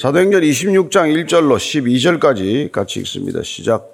사도행전 26장 1절로 12절까지 같이 읽습니다. 시작.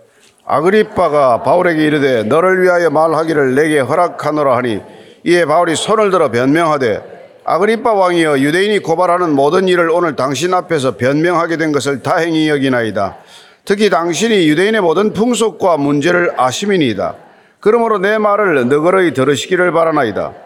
아그리빠가 바울에게 이르되 너를 위하여 말하기를 내게 허락하노라 하니 이에 바울이 손을 들어 변명하되 아그리빠 왕이여 유대인이 고발하는 모든 일을 오늘 당신 앞에서 변명하게 된 것을 다행히 여기나이다. 특히 당신이 유대인의 모든 풍속과 문제를 아심이니이다. 그러므로 내 말을 너그러이 들으시기를 바라나이다.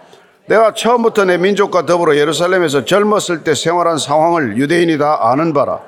내가 처음부터 내 민족과 더불어 예루살렘에서 젊었을 때 생활한 상황을 유대인이 다 아는 바라.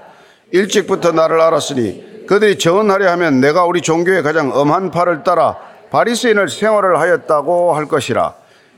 일찍부터 나를 알았으니 그들이 정언하려 하면 내가 우리 종교의 가장 엄한 팔을 따라 바리새인을 생활을 하였다고 할 것이라.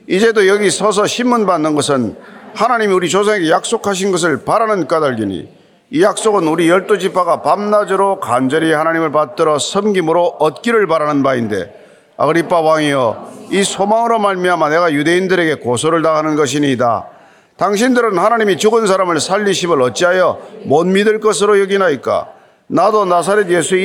이제도 여기 서서 신문 받는 것은 하나님이 우리 조상에게 약속하신 것을 바라는 까닭이니 이 약속은 우리 열두 지파가 밤낮으로 간절히 하나님을 받들어 섬김으로 얻기를 바라는 바인데 아그리빠 왕이여 이 소망으로 말미암아 내가 유대인들에게 고소를 당하는 것이니이다. 당신들은 하나님이 죽은 사람을 살리심을 어찌하여 못 믿을 것으로 여기나이까? 나도 나사렛 예수의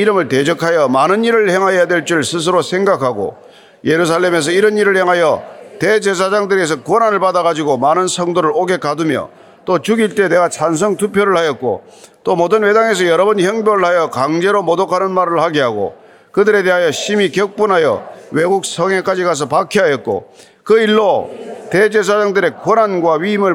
이름을 대적하여 많은 일을 행하여야 될 줄 스스로 생각하고 예루살렘에서 이런 일을 행하여 대제사장들에서 권한을 받아가지고 많은 성도를 옥에 가두며 또 죽일 때 내가 찬성 투표를 하였고 또 모든 회당에서 여러 번 형벌을 하여 강제로 모독하는 말을 하게 하고 그들에 대하여 심히 격분하여 외국 성에까지 가서 박해하였고 그 일로 대제사장들의 권한과 위임을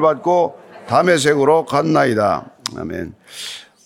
받고 담에색으로 갔나이다. 아멘.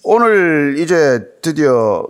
오늘 이제 드디어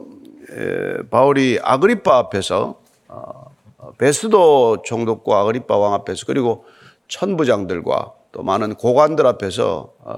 바울이 아그리파 앞에서 어, 베스도 총독과 아그리파 왕 앞에서 그리고 천부장들과 또 많은 고관들 앞에서 어,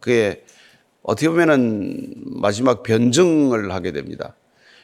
그의 어떻게 보면은 마지막 변증을 하게 됩니다.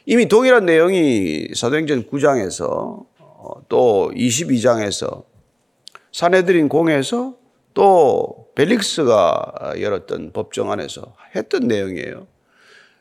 이미 동일한 내용이 사도행전 9장에서 어, 또 22장에서 사내들인 공에서 또 벨릭스가 열었던 법정 안에서 했던 내용이에요.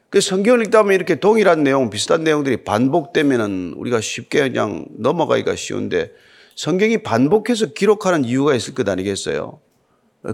그 성경을 읽다 보면 이렇게 동일한 내용, 비슷한 내용들이 반복되면은 우리가 쉽게 그냥 넘어가기가 쉬운데 성경이 반복해서 기록하는 이유가 있을 것 아니겠어요?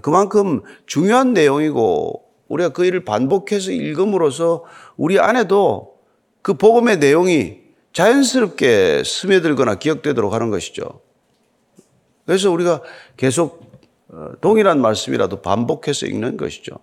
그만큼 중요한 내용이고 우리가 그 일을 반복해서 읽음으로써 우리 안에도 그 복음의 내용이 자연스럽게 스며들거나 기억되도록 하는 것이죠. 그래서 우리가 계속 어, 동일한 말씀이라도 반복해서 읽는 것이죠.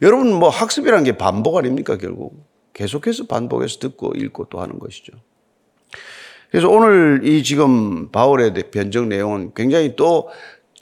여러분 뭐 학습이라는 게 반복 아닙니까 결국 계속해서 반복해서 듣고 읽고 또 하는 것이죠. 그래서 오늘 이 지금 바울의 변정 내용은 굉장히 또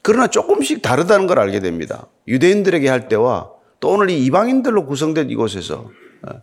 그러나 조금씩 다르다는 걸 알게 됩니다. 유대인들에게 할 때와 또 오늘 이 이방인들로 구성된 이곳에서 어,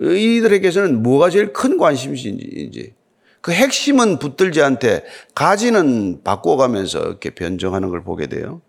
이들에게서는 뭐가 제일 큰 관심인지 그 핵심은 붙들지 않되 가지는 바꿔가면서 이렇게 변정하는 걸 보게 돼요.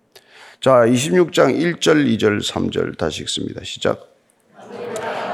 자, 26장 1절, 2절, 3절 다시 읽습니다. 시작.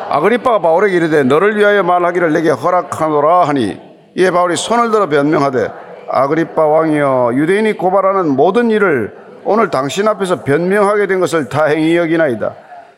아그리빠가 바울에게 이르되 너를 위하여 말하기를 내게 허락하노라 하니 이에 바울이 손을 들어 변명하되 아그리빠 왕이여 유대인이 고발하는 모든 일을 오늘 당신 앞에서 변명하게 된 것을 다행히 여기나이다.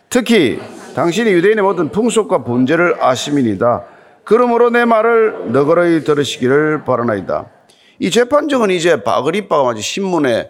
특히 당신이 유대인의 모든 풍속과 본제를 아심이니다. 그러므로 내 말을 너그러이 들으시기를 바라나이다. 이 재판정은 이제 바그리빠가 마치 신문에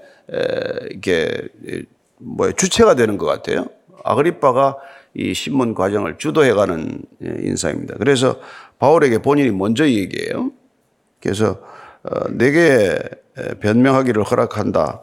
이렇게 뭐 주체가 되는 것 같아요. 아그리빠가 이 신문 과정을 주도해가는 인사입니다. 그래서 바울에게 본인이 먼저 얘기해요. 그래서 어, 내게 변명하기를 허락한다.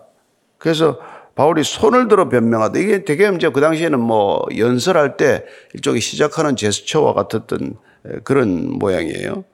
그래서 바울이 손을 들어 변명하다. 이게 되게 이제 그 당시에는 뭐 연설할 때 일종의 시작하는 제스처와 같았던 그런 모양이에요.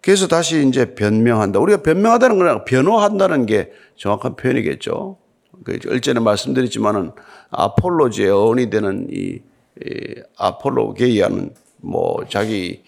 그래서 다시 이제 변명한다. 우리가 변명하다는 건 변호한다는 게 정확한 표현이겠죠. 그 일전에 말씀드렸지만은 아폴로지의 어원이 되는 이, 이 아폴로게이아는 뭐 자기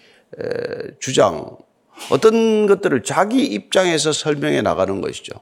주장 어떤 것들을 자기 입장에서 설명해 나가는 것이죠.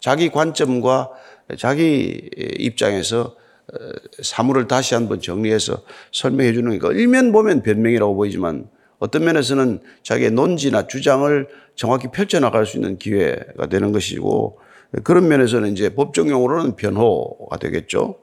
자기 관점과 자기 입장에서 어, 사물을 다시 한번 정리해서 설명해 주는 거니까 일면 보면 변명이라고 보이지만 어떤 면에서는 자기의 논지나 주장을 정확히 펼쳐나갈 수 있는 기회가 되는 것이고 그런 면에서는 이제 법정 용어로는 변호가 되겠죠.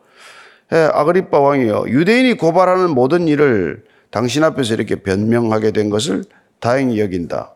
예, 아그리빠 왕이요. 유대인이 고발하는 모든 일을 당신 앞에서 이렇게 변명하게 된 것을 다행히 여긴다.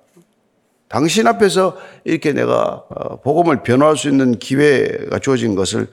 당신 앞에서 이렇게 내가 어, 복음을 변화할 수 있는 기회가 주어진 것을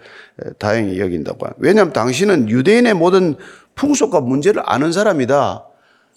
다행히 여긴다고. 왜냐하면 당신은 유대인의 모든 풍속과 문제를 아는 사람이다.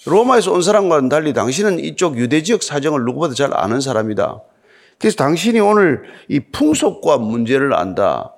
로마에서 온 사람과는 달리 당신은 이쪽 유대 지역 사정을 누구보다 잘 아는 사람이다. 그래서 당신이 오늘 이 풍속과 문제를 안다.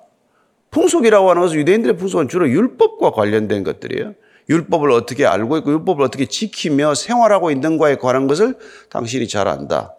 풍속이라고 하는 것은 유대인들의 풍속은 주로 율법과 관련된 것들이에요. 율법을 어떻게 알고 있고 율법을 어떻게 지키며 생활하고 있는가에 관한 것을 당신이 잘 안다.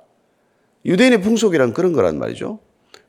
유대인의 풍속이란 그런 거란 말이죠.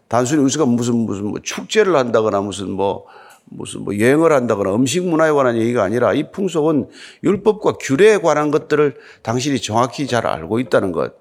단순히 우리가 무슨 무슨 뭐 축제를 한다거나 무슨 뭐 무슨 뭐 여행을 한다거나 음식 문화에 관한 얘기가 아니라 이 풍속은 율법과 규례에 관한 것들을 당신이 정확히 잘 알고 있다는 것.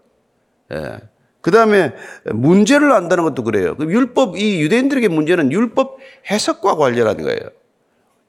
예. 그 다음에 문제를 안다는 것도 그래요. 그 율법, 이 유대인들에게 문제는 율법 해석과 관련한 거예요.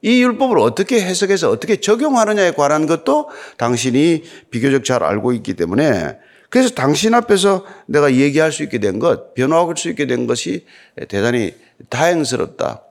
이 율법을 어떻게 해석해서 어떻게 적용하느냐에 관한 것도 당신이 비교적 잘 알고 있기 때문에 그래서 당신 앞에서 내가 얘기할 수 있게 된 것, 변화할 수 있게 된 것이 대단히 다행스럽다.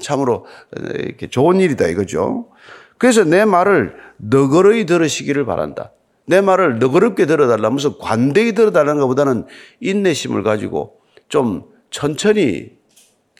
참으로 이렇게 좋은 일이다 이거죠. 그래서 내 말을 너그러이 들으시기를 바란다. 내 말을 너그럽게 들어달라면서 관대히 들어달라는 것보다는 인내심을 가지고 좀 천천히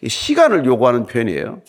시간을 요구하는 편이에요.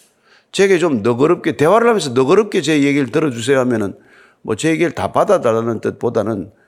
제게 좀 너그럽게 대화를 하면서 너그럽게 제 얘기를 들어주세요 하면은 뭐 제 얘기를 다 받아달라는 뜻보다는 예,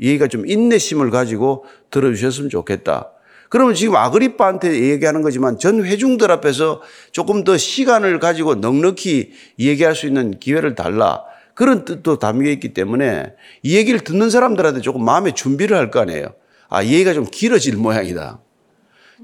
얘기가 좀 인내심을 가지고 들어주셨으면 좋겠다. 그러면 지금 아그리빠한테 얘기하는 거지만 전 회중들 앞에서 조금 더 시간을 가지고 넉넉히 얘기할 수 있는 기회를 달라. 그런 뜻도 담겨 있기 때문에 이 얘기를 듣는 사람들한테 조금 마음의 준비를 할 거 아니에요. 아, 얘기가 좀 길어질 모양이다.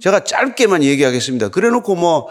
제가 짧게만 얘기하겠습니다. 그래 놓고 뭐,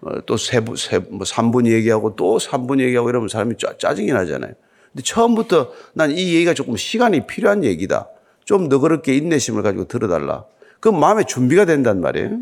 어, 또 세, 세, 뭐 3분 얘기하고 또 3분 얘기하고 이러면 사람이 짜, 짜증이 나잖아요. 근데 처음부터 난 이 얘기가 조금 시간이 필요한 얘기다. 좀 너그럽게 인내심을 가지고 들어달라. 그럼 마음의 준비가 된단 말이에요.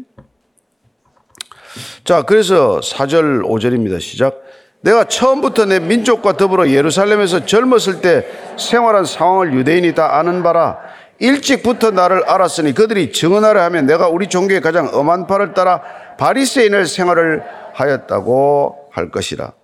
자, 그래서 4절, 5절입니다. 시작. 내가 처음부터 내 민족과 더불어 예루살렘에서 젊었을 때 생활한 상황을 유대인이 다 아는 바라. 일찍부터 나를 알았으니 그들이 증언하려 하면 내가 우리 종교의 가장 엄한 팔을 따라 바리새인을 생활을 하였다고 할 것이라.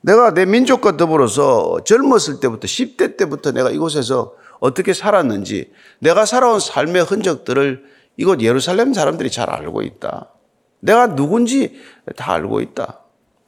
내가 내 민족과 더불어서 젊었을 때부터 10대 때부터 내가 이곳에서 어떻게 살았는지 내가 살아온 삶의 흔적들을 이곳 예루살렘 사람들이 잘 알고 있다. 내가 누군지 다 알고 있다.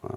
어.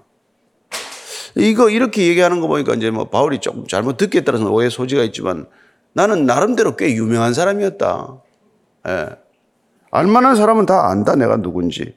이거 이렇게 얘기하는 거 보니까 이제 뭐 바울이 조금 잘못 듣기에 따라서 오해 소지가 있지만 나는 나름대로 꽤 유명한 사람이었다. 예. 알만한 사람은 다 안다 내가 누군지.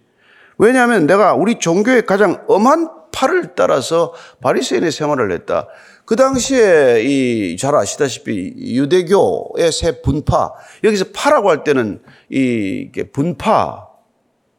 왜냐하면 내가 우리 종교의 가장 엄한 팔을 따라서 바리새인의 생활을 했다. 그 당시에 이 잘 아시다시피 유대교의 새 분파 여기서 파라고 할 때는 이 분파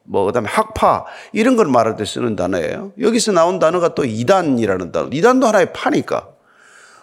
뭐 그다음에 학파 이런 걸 말할 때 쓰는 단어예요. 여기서 나온 단어가 또 이단이라는 단어. 이단도 하나의 파니까.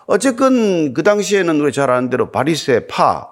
어쨌건 그 당시에는 우리 잘 아는 대로 바리새 파,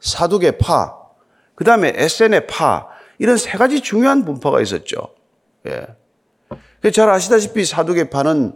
사두개 파, 그다음에 에센의 파 이런 세 가지 중요한 분파가 있었죠. 예. 잘 아시다시피 사두개파는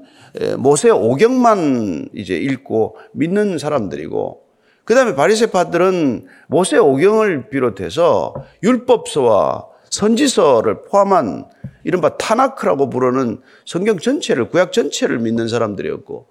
모세 오경만 이제 읽고 믿는 사람들이고 그 다음에 바리새파들은 모세 오경을 비롯해서 율법서와 선지서를 포함한 이른바 타나크라고 부르는 성경 전체를 구약 전체를 믿는 사람들이었고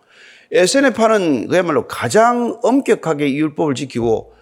에세네파는 그야말로 가장 엄격하게 이 율법을 지키고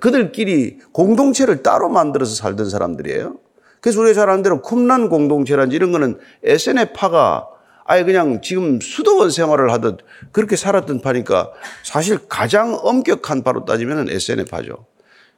그들끼리 공동체를 따로 만들어서 살던 사람들이에요. 그래서 우리가 잘 아는 대로 쿰란 공동체라든지 이런 거는 에세네파가 아예 그냥 지금 수도원 생활을 하듯 그렇게 살았던 파니까 사실 가장 엄격한 파로 따지면 SNF파죠.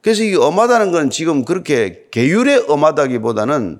그래서 이 엄하다는 건 지금 그렇게 계율의 엄하다기보다는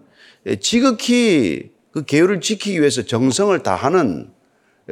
지극히 그 계율을 지키기 위해서 정성을 다하는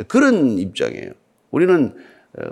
그런 입장이에요. 우리는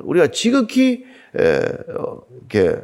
우리가 지극히 이렇게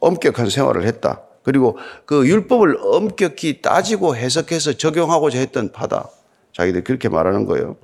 엄격한 생활을 했다. 그리고 그 율법을 엄격히 따지고 해석해서 적용하고자 했던 파다. 자기들 그렇게 말하는 거예요.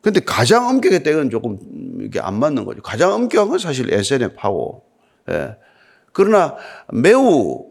근데 가장 엄격했다 이건 조금 이게 안 맞는 거죠. 가장 엄격한 건 사실 SNF하고. 예. 그러나 매우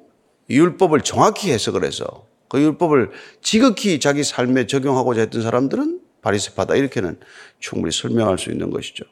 율법을 정확히 해석을 해서 그 율법을 지극히 자기 삶에 적용하고자 했던 사람들은 바리세파다 이렇게는 충분히 설명할 수 있는 것이죠.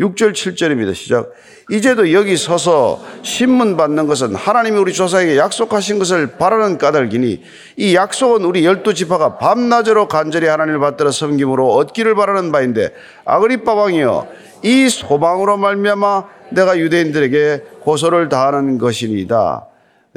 6절 7절입니다. 시작. 이제도 여기 서서 신문 받는 것은 하나님이 우리 조상에게 약속하신 것을 바라는 까닭이니 이 약속은 우리 열두 지파가 밤낮으로 간절히 하나님을 받들어 섬김으로 얻기를 바라는 바인데 아그리빠 왕이여 이 소망으로 말미암아 내가 유대인들에게 고소를 다하는 것이니다.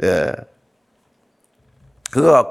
예. 그가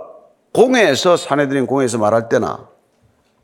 공회에서 사내들인 공회에서 말할 때나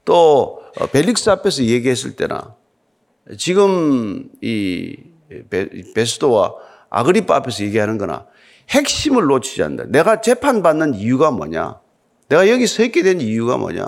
또 벨릭스 앞에서 얘기했을 때나 지금 이 베스도와 아그리파 앞에서 얘기하는 거나 핵심을 놓치지 않는다. 내가 재판받는 이유가 뭐냐? 내가 여기 서 있게 된 이유가 뭐냐?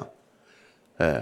예.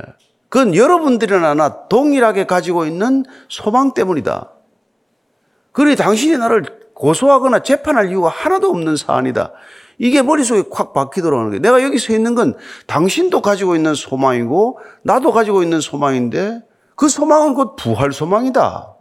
그건 여러분들이나 나 동일하게 가지고 있는 소망 때문이다. 그래 당신이 나를 고소하거나 재판할 이유가 하나도 없는 사안이다. 이게 머릿속에 콱 박히도록 하는 거예요. 내가 여기 서 있는 건 당신도 가지고 있는 소망이고 나도 가지고 있는 소망인데 그 소망은 곧 부활 소망이다.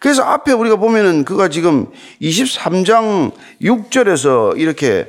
그래서 앞에 우리가 보면은 그가 지금 23장 6절에서 이렇게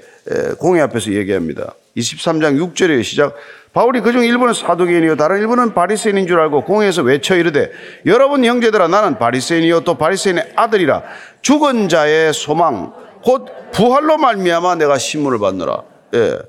공회 앞에서 얘기합니다. 23장 6절에 시작. 바울이 그중 일부는 사두개인이요 다른 일부는 바리새인인 줄 알고 공회에서 외쳐 이르되 여러분 형제들아 나는 바리새인이요 또 바리새인의 아들이라 죽은 자의 소망 곧 부활로 말미암아 내가 신문을 받노라. 예.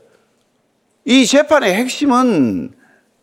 이 재판의 핵심은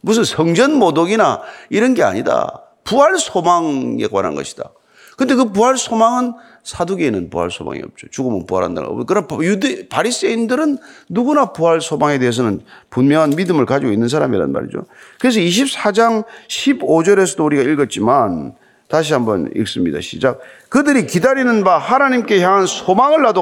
무슨 성전 모독이나 이런 게 아니다. 부활 소망에 관한 것이다. 근데 그 부활 소망은 사두개에는 부활 소망이 없죠. 죽으면 부활한다는 그런 유대 바리새인들은 누구나 부활 소망에 대해서는 분명한 믿음을 가지고 있는 사람이란 말이죠. 그래서 24장 15절에서도 우리가 읽었지만 다시 한번 읽습니다. 시작. 그들이 기다리는 바 하나님께 향한 소망을 나도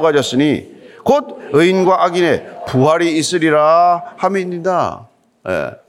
가졌으니 곧 의인과 악인의 부활이 있으리라 함입니다. 예.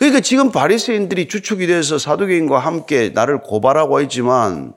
그러니까 지금 바리새인들이 주축이 돼서 사두개인과 함께 나를 고발하고 있지만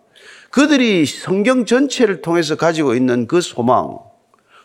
그들이 성경 전체를 통해서 가지고 있는 그 소망,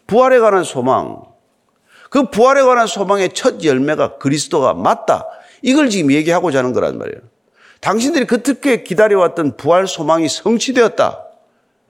부활에 관한 소망, 그 부활에 관한 소망의 첫 열매가 그리스도가 맞다. 이걸 지금 얘기하고자 하는 거란 말이에요. 당신들이 그특게 기다려왔던 부활 소망이 성취되었다.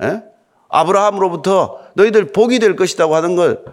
에? 예? 아브라함으로부터 너희들 복이 될 것이라고 하는 걸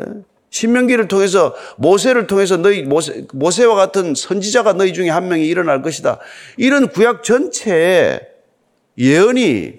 에? 예? 신명기를 통해서 모세를 통해서 너희 모세, 모세 와 같은 선지자가 너희 중에 한 명이 일어날 것이다. 이런 구약 전체에 예언이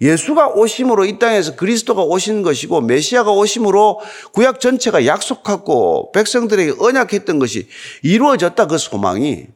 예수가 오심으로 이 땅에서 그리스도가 오신 것이고 메시아가 오심으로 구약 전체가 약속하고 백성들에게 언약했던 것이 이루어졌다 그 소망이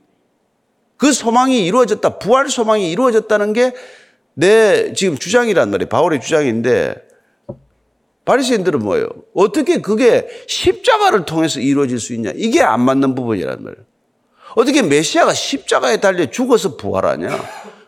그 소망이 이루어졌다 부활 소망이 이루어졌다는 게 내 지금 주장이란 말이에요 바울의 주장인데 바리새인들은 뭐예요? 어떻게 그게 십자가를 통해서 이루어질 수 있냐? 이게 안 맞는 부분이란 말이에요. 어떻게 메시아가 십자가에 달려 죽어서 부활하냐?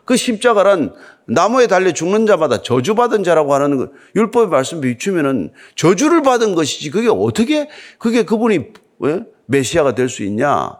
그 십자가란 나무에 달려 죽는 자마다 저주받은 자라고 하는 그 율법의 말씀 비추면은 저주를 받은 것이지 그게 어떻게 그게 그분이 왜? 메시아가 될 수 있냐?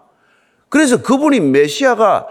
그래서 그분이 메시아가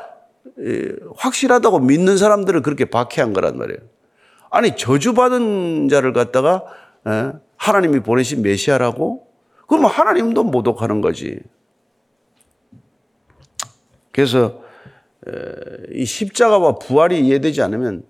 확실하다고 믿는 사람들을 그렇게 박해한 거란 말이에요. 아니 저주받은 자를 갖다가 하나님이 보내신 메시아라고? 그러면 하나님도 모독하는 거지. 그래서 이 십자가와 부활이 이해되지 않으면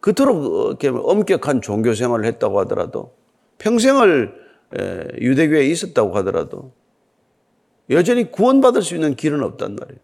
그토록 엄격한 종교 생활을 했다고 하더라도 평생을 유대교에 있었다고 하더라도 여전히 구원받을 수 있는 길은 없단 말이에요.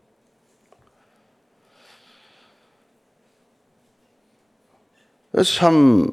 참,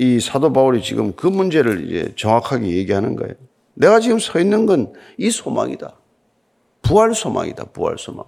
이 사도 바울이 지금 그 문제를 이제 정확하게 얘기하는 거예요. 내가 지금 서 있는 건 이 소망이다. 부활 소망이다. 부활 소망.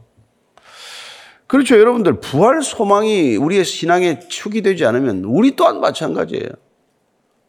그렇죠. 여러분들, 부활 소망이 우리의 신앙의 축이 되지 않으면 우리 또한 마찬가지예요.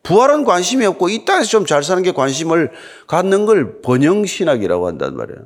부활은 관심이 없고 이 땅에서 좀 잘 사는 게 관심을 갖는 걸 번영신학이라고 한단 말이에요.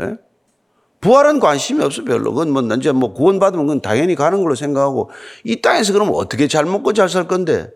예? 부활은 관심이 없어 별로. 그건 뭐 이제 뭐 구원받으면 그건 당연히 가는 걸로 생각하고 이 땅에서 그러면 어떻게 잘 먹고 잘 살 건데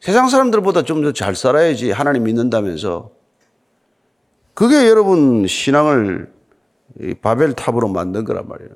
세상 사람들보다 좀 더 잘 살아야지 하나님 믿는다면서 그게 여러분 신앙을 바벨 탑으로 만든 거란 말이에요.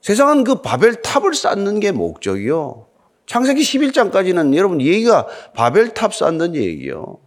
세상은 그 바벨 탑을 쌓는 게 목적이요. 창세기 11장까지는 여러분 얘기가 바벨 탑 쌓는 얘기요.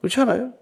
그렇지 않아요?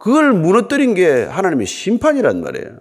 그걸 무너뜨린 게 하나님의 심판이란 말이에요.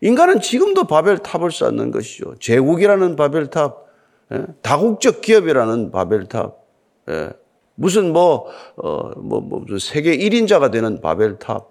인간은 지금도 바벨 탑을 쌓는 것이죠. 제국이라는 바벨 탑, 예? 다국적 기업이라는 바벨 탑, 예? 무슨 뭐, 어, 뭐, 뭐, 세계 1인자가 되는 바벨 탑.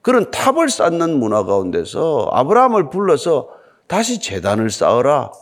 그런 탑을 쌓는 문화 가운데서 아브라함을 불러서 다시 제단을 쌓으라.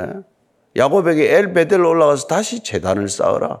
예? 야곱에게 엘 벧엘 올라가서 다시 제단을 쌓으라.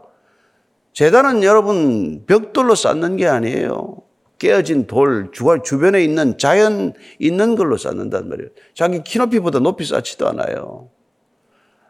제단은 여러분 벽돌로 쌓는 게 아니에요. 깨어진 돌, 주변에 있는 자연 있는 걸로 쌓는단 말이에요. 자기 키 높이보다 높이 쌓지도 않아요.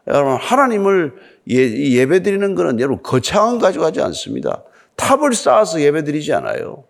여러분, 하나님을 예, 배 드리는 것은 여러분 거창한 가지고 하지 않습니다. 탑을 쌓아서 예배 드리지 않아요.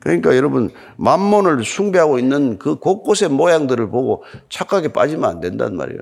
그러니까 여러분 만몬을 숭배하고 있는 그 곳곳의 모양들을 보고 착각에 빠지면 안 된단 말이에요.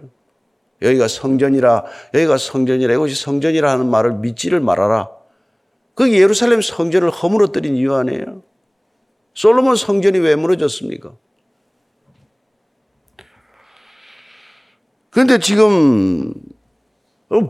여기가 성전이라 여기가 성전이라 이것이 성전이라 하는 말을 믿지를 말아라. 그 예루살렘 성전을 허물어뜨린 이유 아니에요. 솔로몬 성전이 왜 무너졌습니까? 그런데 지금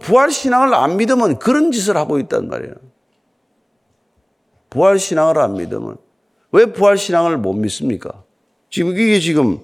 부활 신앙을 안 믿으면 그런 짓을 하고 있단 말이에요. 부활 신앙을 안 믿으면 왜 부활 신앙을 못 믿습니까? 지금 이게 지금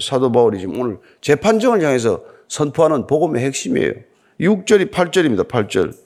사도 바울이 지금 오늘 재판정을 향해서 선포하는 복음의 핵심이에요. 6절이 8절입니다. 8절.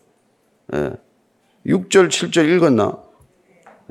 예. 6절, 7절 읽었나?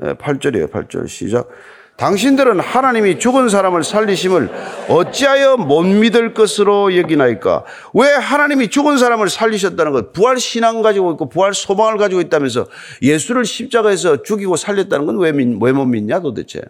예, 8절이에요. 8절. 시작. 당신들은 하나님이 죽은 사람을 살리심을 어찌하여 못 믿을 것으로 여기나이까? 왜 하나님이 죽은 사람을 살리셨다는 것, 부활 신앙 가지고 있고 부활 소망을 가지고 있다면서 예수를 십자가에서 죽이고 살렸다는 건 왜 못 믿냐 도대체?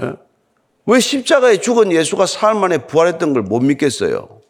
예? 왜 십자가에 죽은 예수가 사흘 만에 부활했던 걸 못 믿겠어요?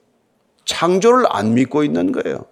창조를 안 믿고 있는 거예요.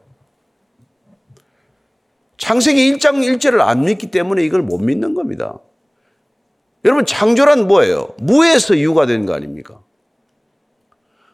창세기 1장 1절을 안 믿기 때문에 이걸 못 믿는 겁니다. 여러분, 창조란 뭐예요? 무에서 유가 된 거 아닙니까?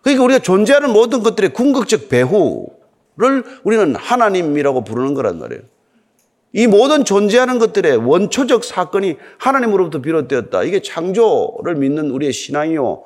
그러니까 우리가 존재하는 모든 것들의 궁극적 배후를 우리는 하나님이라고 부르는 거란 말이에요. 이 모든 존재하는 것들의 원초적 사건이 하나님으로부터 비롯되었다. 이게 창조를 믿는 우리의 신앙이요.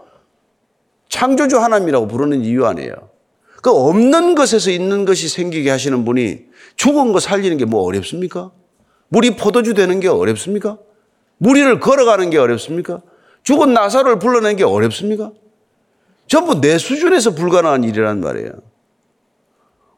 창조주 하나님이라고 부르는 이유 아니에요. 그 없는 것에서 있는 것이 생기게 하시는 분이 죽은 거 살리는 게 뭐 어렵습니까? 물이 포도주 되는 게 어렵습니까? 무리를 걸어가는 게 어렵습니까? 죽은 나사로를 불러내는 게 어렵습니까? 전부 내 수준에서 불가능한 일이란 말이에요.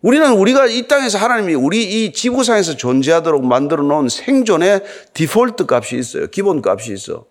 우리는 우리가 이 땅에서 하나님이 우리 이 지구상에서 존재하도록 만들어 놓은 생존의 디폴트 값이 있어요. 기본 값이 있어.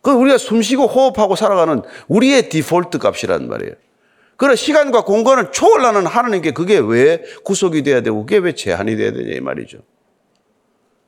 그 우리가 숨 쉬고 호흡하고 살아가는 우리의 디폴트 값이란 말이에요. 그런 시간과 공간을 초월하는 하나님께 그게 왜 구속이 돼야 되고 그게 왜 제한이 돼야 되냐 이 말이죠.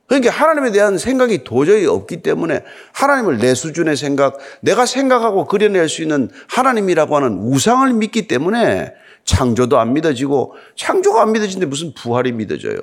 그러니까 하나님에 대한 생각이 도저히 없기 때문에 하나님을 내 수준의 생각, 내가 생각하고 그려낼 수 있는 하나님이라고 하는 우상을 믿기 때문에 창조도 안 믿어지고 창조가 안 믿어지는데 무슨 부활이 믿어져요.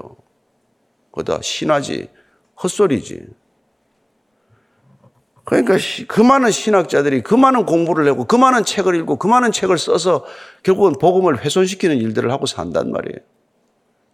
그다 신화지, 헛소리지. 그러니까 그 많은 신학자들이 그 많은 공부를 하고 그 많은 책을 읽고 그 많은 책을 써서 결국은 복음을 훼손시키는 일들을 하고 산단 말이에요.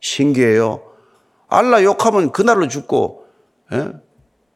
신기해요. 알라 욕하면 그날로 죽고, 예?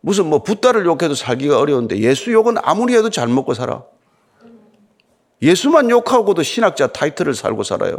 무슨 뭐 붓다를 욕해도 살기가 어려운데 예수 욕은 아무리 해도 잘 먹고 살아. 예수만 욕하고도 신학자 타이틀을 살고 살아요.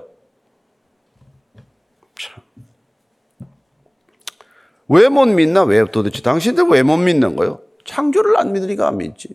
왜못 믿나? 왜 도대체 당신들 왜 못 믿는 거요? 창조를 안 믿으니까 안 믿지.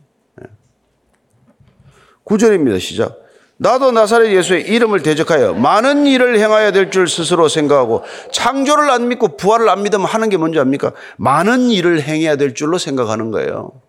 9절입니다. 시작. 나도 나사렛 예수의 이름을 대적하여 많은 일을 행해야 될 줄 스스로 생각하고 창조를 안 믿고 부활을 안 믿으면 하는 게 뭔지 압니까? 많은 일을 행해야 될 줄로 생각하는 거예요.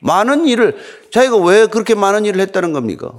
많은 일을 자기가 왜 그렇게 많은 일을 했다는 겁니까?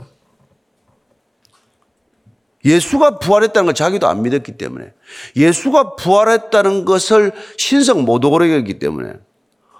예수가 부활했다는 걸 자기도 안 믿었기 때문에 예수가 부활했다는 것을 신성 모독으로 여겼기 때문에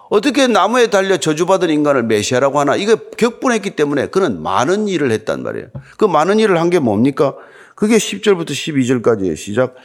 어떻게 나무에 달려 저주받은 인간을 메시아라고 하나? 이거 격분했기 때문에 그는 많은 일을 했단 말이에요. 그 많은 일을 한 게 뭡니까? 그게 10절부터 12절까지예요. 시작.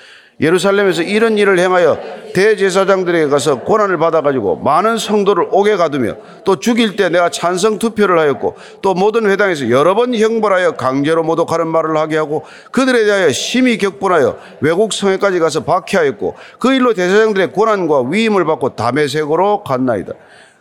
예루살렘에서 이런 일을 행하여 대제사장들에게 가서 고난을 받아가지고 많은 성도를 옥에 가두며 또 죽일 때 내가 찬성 투표를 하였고 또 모든 회당에서 여러 번 형벌하여 강제로 모독하는 말을 하게 하고 그들에 대하여 심히 격분하여 외국 성에까지 가서 박해하였고 그 일로 대제사장들의 고난과 위임을 받고 담에색으로 갔나이다.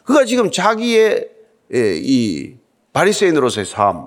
그가 지금 자기의 예, 이 바리새인으로서의 삶,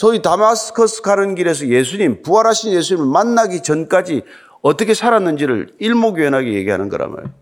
소위 다마스커스 가는 길에서 예수님, 부활하신 예수님을 만나기 전까지 어떻게 살았는지를 일목요연하게 얘기하는 거란 말이에요.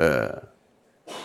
예.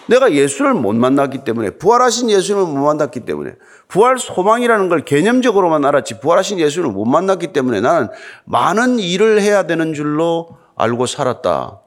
내가 예수를 못 만났기 때문에, 부활하신 예수님을 못 만났기 때문에, 부활 소망이라는 걸 개념적으로만 알았지, 부활하신 예수님을 못 만났기 때문에 나는 많은 일을 해야 되는 줄로 알고 살았다.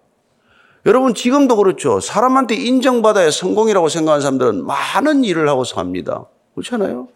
여러분, 지금도 그렇죠. 사람한테 인정받아야 성공이라고 생각하는 사람들은 많은 일을 하고 삽니다. 그렇잖아요?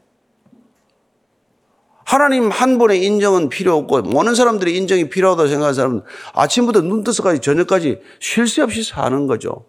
하나님 한 분의 인정은 필요 없고 모든 사람들의 인정이 필요하다고 생각하는 사람은 아침부터 눈 뜨서까지 저녁까지 쉴 새 없이 사는 거죠.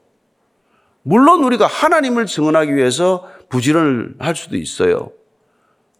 물론 우리가 하나님을 증언하기 위해서 부지런을 할 수도 있어요.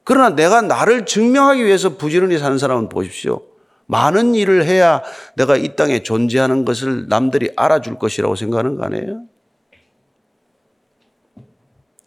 그러나 내가 나를 증명하기 위해서 부지런히 사는 사람은 보십시오. 많은 일을 해야 내가 이 땅에 존재하는 것을 남들이 알아줄 것이라고 생각하는 거 아니에요?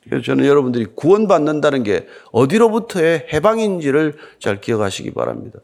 그래서 저는 여러분들이 구원받는다는 게 어디로부터의 해방인지를 잘 기억하시기 바랍니다.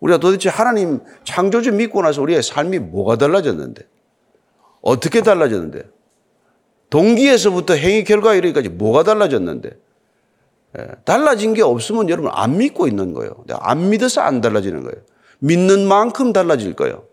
우리가 도대체 하나님 창조주 믿고 나서 우리의 삶이 뭐가 달라졌는데? 어떻게 달라졌는데? 동기에서부터 행위 결과 이르기까지 뭐가 달라졌는데? 예, 달라진 게 없으면 여러분 안 믿고 있는 거예요. 안 믿어서 안 달라지는 거예요. 믿는 만큼 달라질 거예요.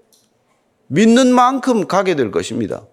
믿는 만큼 가게 될 것입니다.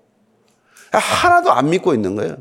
하나도 안 믿고 있는 거예요.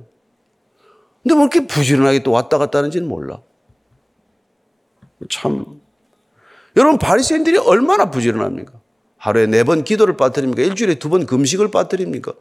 근데 뭐 이렇게 부지런하게 또 왔다 갔다 하는지는 몰라. 참. 여러분, 바리새인들이 얼마나 부지런합니까? 하루에 네 번 기도를 빠뜨립니까? 일주일에 두 번 금식을 빠뜨립니까?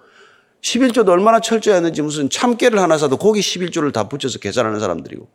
11조도 얼마나 철저했는지 무슨 참깨를 하나 사도 고기 11조를 다 붙여서 계산하는 사람들이고.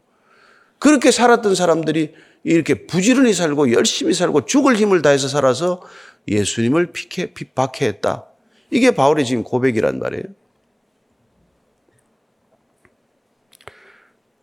그렇게 살았던 사람들이 이렇게 부지런히 살고 열심히 살고 죽을 힘을 다해서 살아서 예수님을 피해, 박해 했다. 이게 바울의 지금 고백이란 말이에요.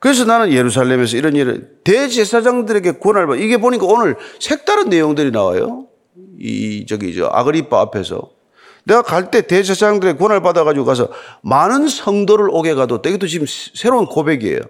그래서 나는 예루살렘에서 이런 일을 대제사장들에게 권한을 받 이게 보니까 오늘 색다른 내용들이 나와요. 이 저기 저 아그리파 앞에서 내가 갈 때 대제사장들의 권한을 받아가지고 가서 많은 성도를 오게 가도 이것도 지금 새로운 고백이에요.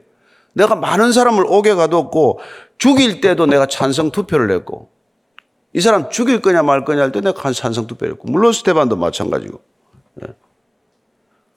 내가 많은 사람을 오게 가뒀고 죽일 때도 내가 찬성 투표를 했고 이 사람 죽일 거냐 말 거냐 할 때 내가 찬성 투표를 했고 물론 스테반도 마찬가지고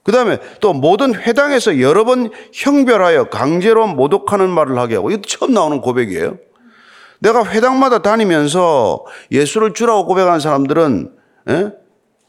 그 다음에 또 모든 회당에서 여러 번 형별하여 강제로 모독하는 말을 하게 하고 이것도 처음 나오는 고백이에요. 내가 회당마다 다니면서 예수를 주라고 고백하는 사람들은 예?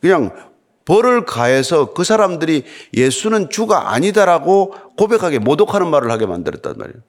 그냥 벌을 가해서 그 사람들이 예수는 주가 아니다라고 고백하게 모독하는 말을 하게 만들었단 말이에요.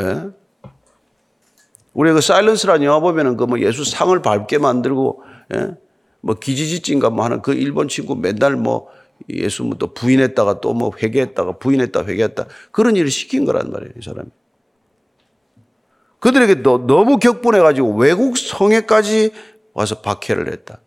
예? 우리 그 사일런스라는 영화 보면은 그 뭐 예수 상을 밟게 만들고 예? 뭐 기지지진가 뭐 하는 그 일본 친구 맨날 뭐 예수 뭐또 부인했다가 또 뭐 회개했다가 부인했다 회개했다 그런 일을 시킨 거란 말이에요 이 사람이. 그들에게 너무 격분해가지고 외국 성에까지 와서 박해를 했다.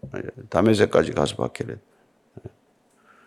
다메섹까지 가서 박해를 했다.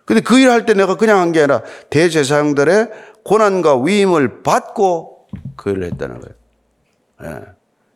근데 그 일 할 때 내가 그냥 한 게 아니라 대제사장들의 고난과 위임을 받고 그 일을 했다는 거예요. 예.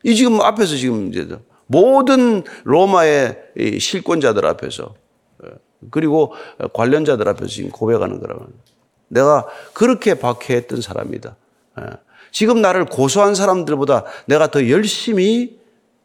이 지금 앞에서 지금 이제 모든 로마의 실권자들 앞에서 그리고 관련자들 앞에서 지금 고백하는 거라면 내가 그렇게 박해했던 사람이다. 예. 지금 나를 고소한 사람들보다 내가 더 열심히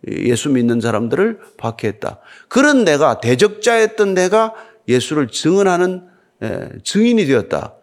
예수 믿는 사람들을 박해했다. 그런 내가 대적자였던 내가 예수를 증언하는 예, 증인이 되었다.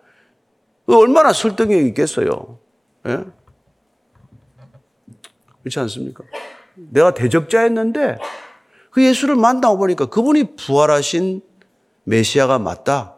얼마나 설득력이 있겠어요. 예? 그렇지 않습니까? 내가 대적자였는데 그 예수를 만나고 보니까 그분이 부활하신 메시아가 맞다.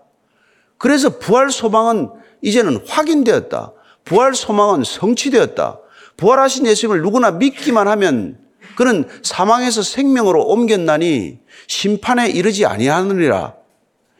그래서 부활 소망은 이제는 확인되었다. 부활 소망은 성취되었다. 부활하신 예수님을 누구나 믿기만 하면 그는 사망에서 생명으로 옮겼나니 심판에 이르지 아니하느니라.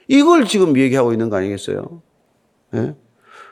이걸 지금 얘기하고 있는 거 아니겠어요? 네?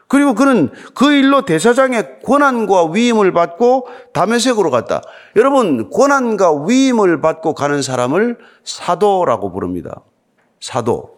그리고 그는 그 일로 대사장의 권한과 위임을 받고 담에색으로 갔다. 여러분, 권한과 위임을 받고 가는 사람을 사도라고 부릅니다. 사도.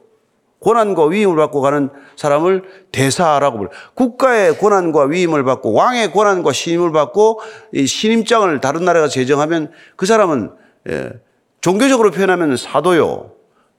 권한과 위임을 받고 가는 사람을 대사라고 불러. 국가의 권한과 위임을 받고 왕의 권한과 신임을 받고 이 신임장을 다른 나라가 제정하면 그 사람은 예, 종교적으로 표현하면 사도요.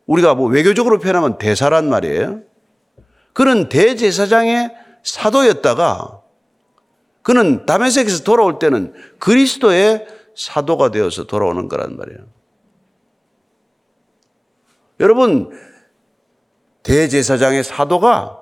우리가 뭐 외교적으로 표현하면 대사란 말이에요. 그는 대제사장의 사도였다가 그는 다메섹에서 돌아올 때는 그리스도의 사도가 되어서 돌아오는 거란 말이에요. 여러분, 대제사장의 사도가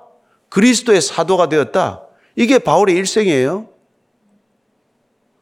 그리스도의 사도가 되었다. 이게 바울의 일생이에요.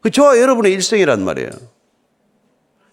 그 저와 여러분의 일생이란 말이에요.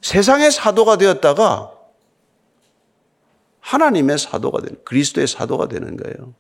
세상의 사도가 되었다가 하나님의 사도가 되는, 그리스도의 사도가 되는 거예요.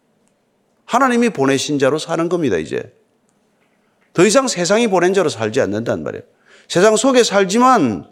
하나님이 보내신 자로 사는 겁니다, 이제. 더 이상 세상이 보낸 자로 살지 않는단 말이에요. 세상 속에 살지만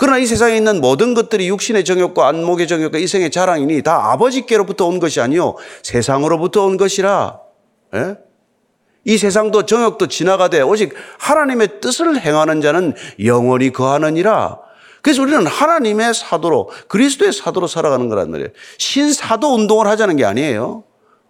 그러나 이 세상에 있는 모든 것들이 육신의 정욕과 안목의 정욕과 이생의 자랑이니 다 아버지께로부터 온 것이 아니요 세상으로부터 온 것이라. 예? 이 세상도 정욕도 지나가되 오직 하나님의 뜻을 행하는 자는 영원히 거하느니라. 그래서 우리는 하나님의 사도로 그리스도의 사도로 살아가는 거란 말이에요. 신사도 운동을 하자는 게 아니에요.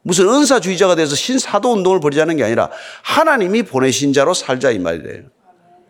무슨 은사주의자가 돼서 신사도 운동을 벌이자는 게 아니라 하나님이 보내신 자로 살자 이 말이에요.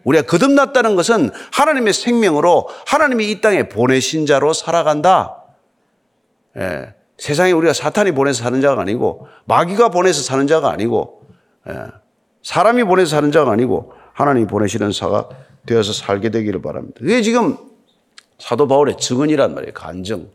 우리가 거듭났다는 것은 하나님의 생명으로 하나님이 이 땅에 보내신 자로 살아간다. 예, 세상에 우리가 사탄이 보내서 사는 자가 아니고 마귀가 보내서 사는 자가 아니고 예, 사람이 보내서 사는 자가 아니고 하나님이 보내시는 사가 되어서 살게 되기를 바랍니다. 그게 지금 사도 바울의 증언이란 말이에요. 간증.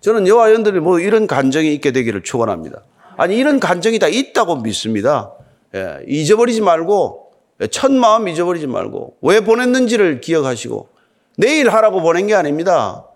저는 여와 연들이 뭐 이런 간증이 있게 되기를 축원합니다. 아니 이런 간정이 다 있다고 믿습니다. 예, 잊어버리지 말고 첫 마음 잊어버리지 말고 왜 보냈는지를 기억하시고 내일 하라고 보낸 게 아닙니다.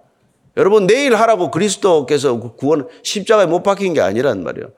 여러분 내일 하라고 그리스도께서 구원 십자가에 못 박힌 게 아니란 말이에요.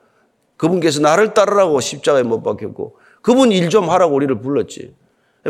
그분께서 나를 따르라고 십자가에 못 박혔고 그분 일 좀 하라고 우리를 불렀지.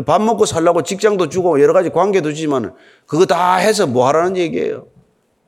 밥 먹고 살라고 직장도 주고 여러 가지 관계도 주지만 그거 다 해서 뭐 하라는 얘기예요.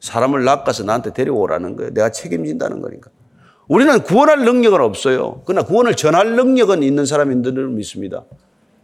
사람을 낚아서 나한테 데려오라는 거예요. 내가 책임진다는 거니까. 우리는 구원할 능력은 없어요. 그러나 구원을 전할 능력은 있는 사람인 줄 믿습니다.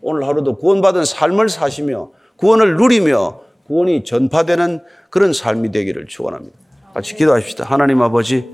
오늘 하루도 구원받은 삶을 사시며 구원을 누리며 구원이 전파되는 그런 삶이 되기를 축원합니다. 같이 기도하십시다. 하나님 아버지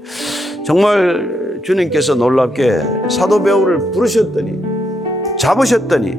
정말 주님께서 놀랍게 사도 배우를 부르셨더니 잡으셨더니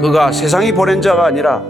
그가 세상이 보낸 자가 아니라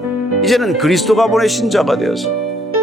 이제는 그리스도가 보내신 자가 되어서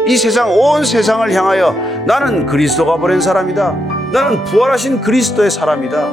이 세상 온 세상을 향하여 나는 그리스도가 보낸 사람이다. 나는 부활하신 그리스도의 사람이다.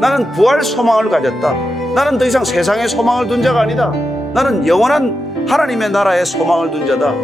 나는 부활 소망을 가졌다. 나는 더 이상 세상에 소망을 둔 자가 아니다. 나는 영원한 하나님의 나라에 소망을 둔 자다.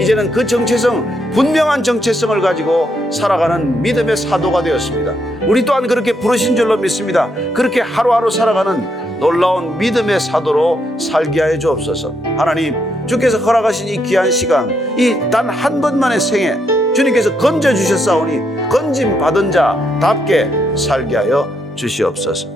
이제는 그 정체성, 분명한 정체성을 가지고 살아가는 믿음의 사도가 되었습니다. 우리 또한 그렇게 부르신 줄로 믿습니다. 그렇게 하루하루 살아가는 놀라운 믿음의 사도로 살게 하여 주옵소서. 하나님, 주께서 허락하신 이 귀한 시간, 이 단 한 번만의 생에 주님께서 건져 주셨사오니 건짐 받은 자답게 살게 하여 주시옵소서.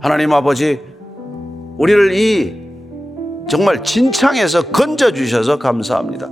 하나님 아버지, 우리를 이 정말 진창에서 건져 주셔서 감사합니다.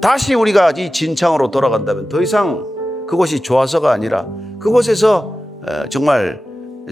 다시 우리가 이 진창으로 돌아간다면 더 이상 그곳이 좋아서가 아니라 그곳에서 어, 정말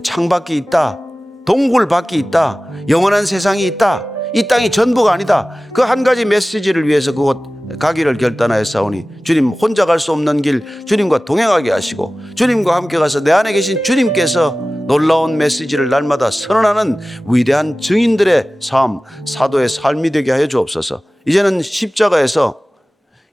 창밖이 있다. 동굴밖이 있다. 영원한 세상이 있다. 이 땅이 전부가 아니다. 그 한 가지 메시지를 위해서 그곳 가기를 결단하였사오니 주님 혼자 갈 수 없는 길 주님과 동행하게 하시고 주님과 함께 가서 내 안에 계신 주님께서 놀라운 메시지를 날마다 선언하는 위대한 증인들의 삶, 사도의 삶이 되게 하여 주옵소서. 이제는 십자가에서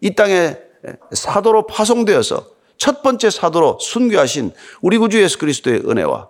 이 땅에 사도로 파송되어서 첫 번째 사도로 순교하신 우리 구주 예수 그리스도의 은혜와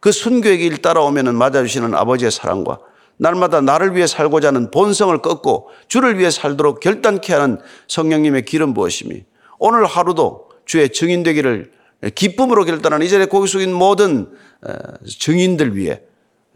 그 순교의 길 따라오면은 맞아주시는 아버지의 사랑과 날마다 나를 위해 살고자 하는 본성을 꺾고 주를 위해 살도록 결단케 하는 성령님의 기름 부으심이 오늘 하루도 주의 증인 되기를 기쁨으로 결단하는 이전에 고기 숙인 모든 어, 증인들 위해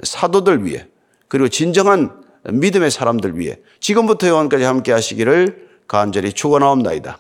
사도들 위해 그리고 진정한 믿음의 사람들 위해 지금부터 영원까지 함께 하시기를 간절히 축원하옵나이다.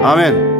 아멘.